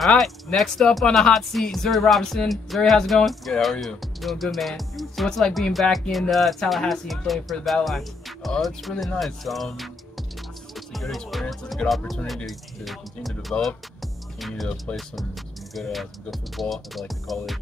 All right, next up on the hot seat, Zuri Robertson. Zuri, how's it going? Good, how are you? Doing good, man. So what's it like being back in uh, Tallahassee and playing for the Battle Line? Uh, it's really nice. Um, it's a good experience. It's a good opportunity to, to continue to develop, continue to play some, some good uh, some good football, as I like to call it.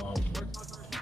Um,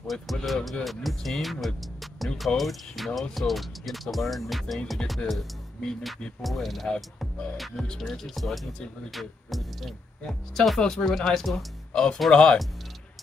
with with a, with a new team, with new coach, you know, so you get to learn new things, you get to meet new people and have uh, new experiences. So I think it's a really good, really good thing. Yeah. So tell the folks where you went to high school. Uh, Florida High.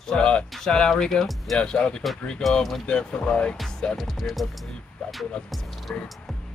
Florida Shout, shout out Rico. Yeah, shout out to Coach Rico. I went there for like seven years, I believe. There when I was in sixth grade.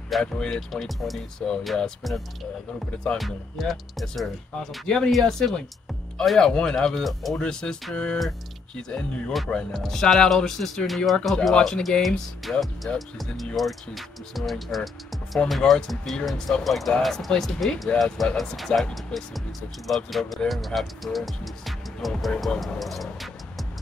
Graduated 2020, so yeah, it's been a, a little bit of time there. Yeah. Yes, sir. Awesome. Do you have any uh, siblings? Oh yeah, one. I have an older sister. She's in New York right now. Shout out older sister in New York. I hope Shout you're out. watching the games. Yep, yep. She's in New York. She's pursuing her performing arts and theater and stuff like That's that. the place to be. Yeah, that's, that's exactly the place to be. So she loves it over there, and we're happy for her. And she's doing very well there. So.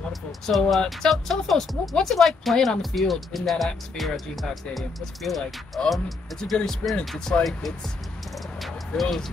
Wonderful. So uh, tell tell the folks what's it like playing on the field in that atmosphere at Gene Cox Stadium? What's it feel like? Um, it's a good experience. It's like it's it feels.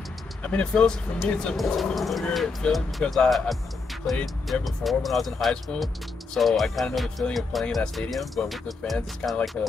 I mean, it feels for me. It's a, it's a familiar feeling because I, I played there before when I was in high school, so I kind of know the feeling of playing in that stadium. But with the fans, it's kind of like a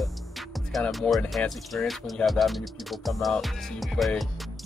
it's kind of more enhanced experience when you have that many people come out to see you play,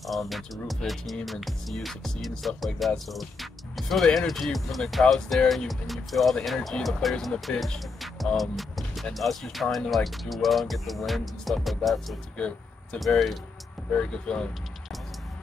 um, and to root for the team and to see you succeed and stuff like that. So you feel the energy when the crowd's there, and you and you feel all the energy, the players on the pitch, um, and us just trying to like do well and get the wins and stuff like that. So it's a good, it's a very, very good feeling.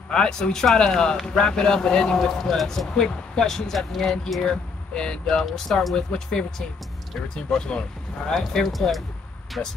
All right, so we try to uh, wrap it up and end it with uh, some quick questions at the end here, and uh, we'll start with what's your favorite team? Favorite team, Barcelona, All right, favorite player. Messi.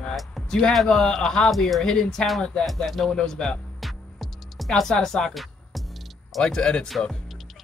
All right. Do you have a, a hobby or a hidden talent that, that no one knows about outside of soccer? I like to edit stuff.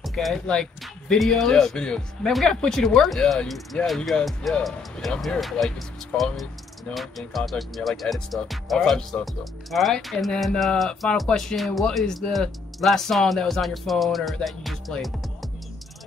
Okay, like videos. Yeah, videos. Man, we gotta put you to work. Yeah, you, yeah, you guys, yeah. And I'm here. Like, just, just call me. You know, get in contact with me. I like to edit stuff, all All right. types of stuff. So. All right, and then uh, final question: What is the last song that was on your phone or that you just played?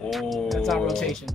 Oh, That's on rotation.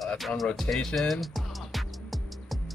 Uh, that's on rotation.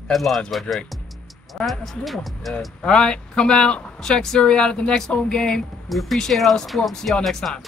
Headlines by Drake. All right, that's a good one. Yeah. All right, come out, check Zuri out at the next home game. We appreciate all the support. We'll see y'all next time.